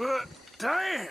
Uh, damn!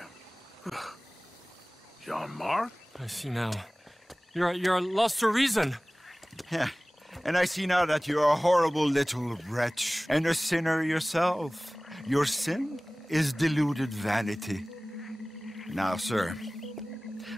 Jean-Marc? I see now. You're, you're lost to reason. Yeah. And I see now that you're a horrible little wretch and a sinner yourself. Your sin is deluded vanity. Now, sir,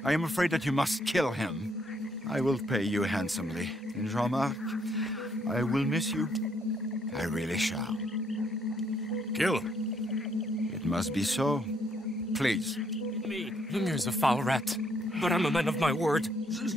I am afraid that you must kill him. I will pay you handsomely. And Jean-Marc, I will miss you. I really shall. Kill him. It must be so. Please. Me. A foul rat, but I'm a man of my word.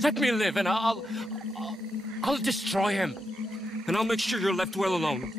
Let me live, and I'll, I'll, I'll destroy him, and I'll make sure you're left well alone.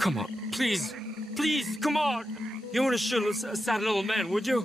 Come on, please, please, come on. You wouldn't shoot a sad little man, would you?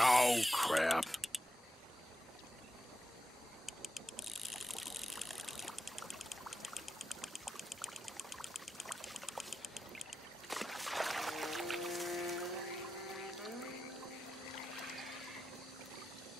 Oh, crap.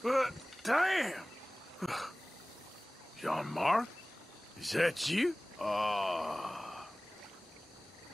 Uh, damn! Jean-Marc? Is that you? Ah.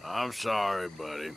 I'm sorry, buddy.